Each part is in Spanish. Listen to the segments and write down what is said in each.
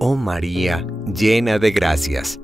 Oh María, llena de gracias.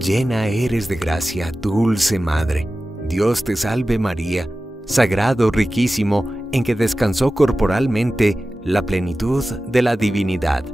Llena eres de gracia, dulce Madre. Dios te salve María, sagrado, riquísimo, en que descansó corporalmente la plenitud de la divinidad.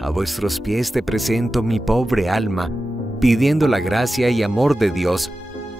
A vuestros pies te presento mi pobre alma, pidiendo la gracia y amor de Dios,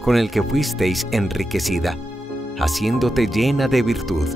con el que fuisteis enriquecida, haciéndote llena de virtud,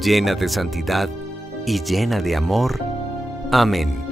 llena de santidad y llena de amor. Amén.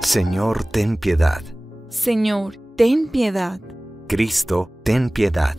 Señor, ten piedad. Señor, ten piedad. Cristo, ten piedad.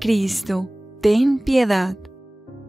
Cristo, ten piedad.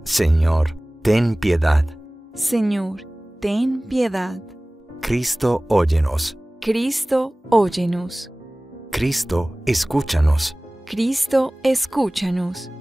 Señor, ten piedad. Señor, ten piedad. Cristo, óyenos. Cristo, óyenos. Cristo, escúchanos. Cristo, escúchanos.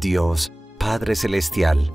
Dios, Padre Celestial.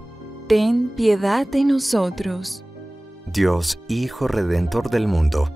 Ten piedad de nosotros. Dios, Hijo Redentor del mundo.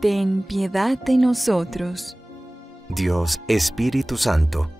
Ten piedad de nosotros. Dios, Espíritu Santo.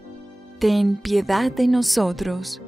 Ten piedad de nosotros.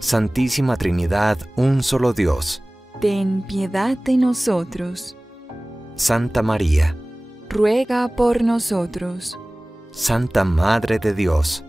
Santísima Trinidad, un solo Dios. Ten piedad de nosotros. Santa María. Ruega por nosotros. Santa Madre de Dios.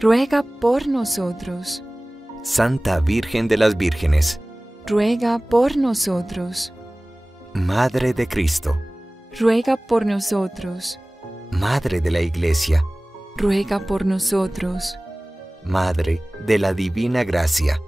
Ruega por nosotros. Santa Virgen de las Vírgenes. Ruega por nosotros. Madre de Cristo. Ruega por nosotros. Madre de la Iglesia. Ruega por nosotros. Madre de la Divina Gracia.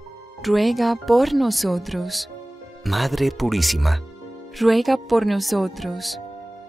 Ruega por nosotros. Madre Purísima. Ruega por nosotros.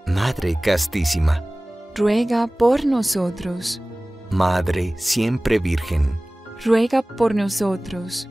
Madre Castísima. Ruega por nosotros. Madre Siempre Virgen. Ruega por nosotros.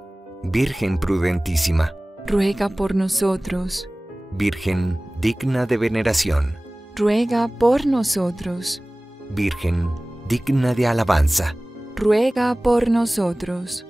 Virgen prudentísima. Ruega por nosotros. Virgen digna de veneración. Ruega por nosotros. Virgen digna de alabanza. Ruega por nosotros.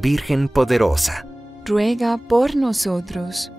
Virgen poderosa. Ruega por nosotros.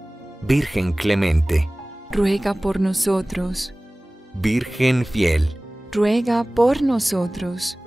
Virgen clemente. Ruega por nosotros. Virgen fiel. Ruega por nosotros.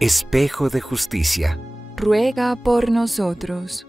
Espejo de justicia. Ruega por nosotros.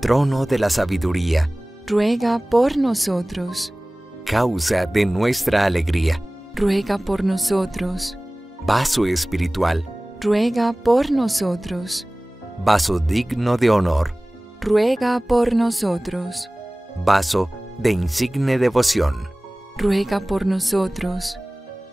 Trono de la sabiduría. Ruega por nosotros. Causa de nuestra alegría. Ruega por nosotros. Vaso espiritual. Ruega por nosotros. Vaso digno de honor. Ruega por nosotros. Vaso de insigne devoción. Ruega por nosotros.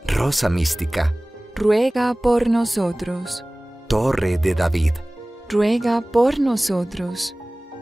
Rosa mística. Ruega por nosotros. Torre de David. Ruega por nosotros.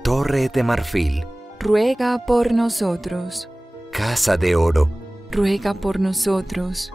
Torre de marfil. Ruega por nosotros. Casa de oro. Ruega por nosotros.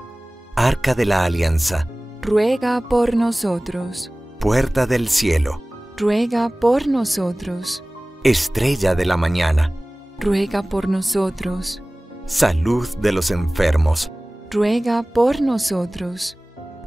Arca de la alianza. Ruega por nosotros. Puerta del cielo. Ruega por nosotros. Estrella de la mañana. Ruega por nosotros. Salud de los enfermos. Ruega por nosotros.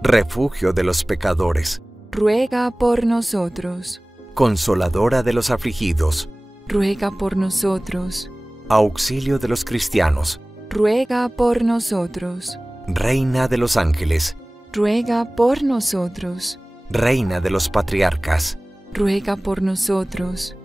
Refugio de los pecadores. Ruega por nosotros. Consoladora de los afligidos. Ruega por nosotros. Auxilio de los cristianos. Ruega por nosotros. Reina de los ángeles. Ruega por nosotros. Reina de los patriarcas. Ruega por nosotros.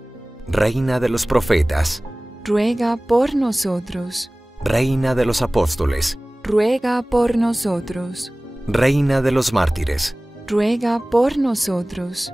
Reina de los profetas. Ruega por nosotros. Reina de los apóstoles. Ruega por nosotros. Reina de los mártires. Ruega por nosotros.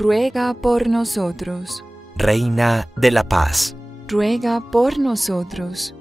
Ruega por nosotros. Reina de la paz. ruega por nosotros.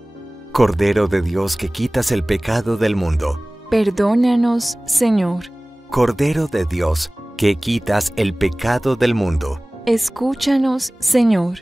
Cordero de Dios que quitas el pecado del mundo. Perdónanos, Señor. Cordero de Dios que quitas el pecado del mundo. Escúchanos, Señor.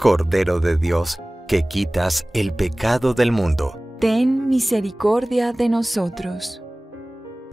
Cordero de Dios que quitas el pecado del mundo. Ten misericordia de nosotros,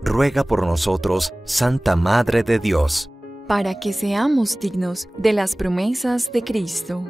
Ruega por nosotros, Santa Madre de Dios. Para que seamos dignos de las promesas de Cristo.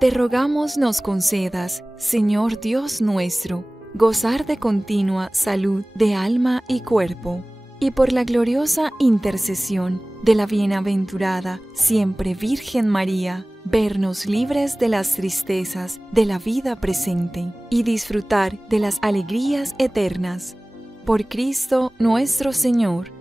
Te rogamos nos concedas, Señor Dios nuestro, gozar de continua salud de alma y cuerpo, y por la gloriosa intercesión de la bienaventurada siempre Virgen María, vernos libres de las tristezas de la vida presente y disfrutar de las alegrías eternas. Por Cristo nuestro Señor.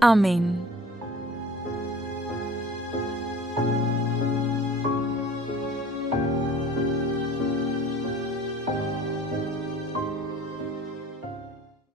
Amén.